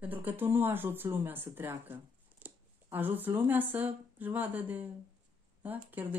Pentru că tu nu ajuți lumea să treacă. Ajuți lumea să-și vadă de... Da? Chiar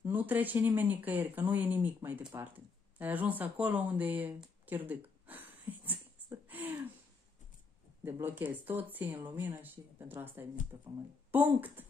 Nu trece nimeni nicăieri, că nu e nimic mai departe. Ai ajuns acolo unde e chirdâc. Deblochezi tot, ții în lumină și pentru asta ai venit pe pământ. Punct!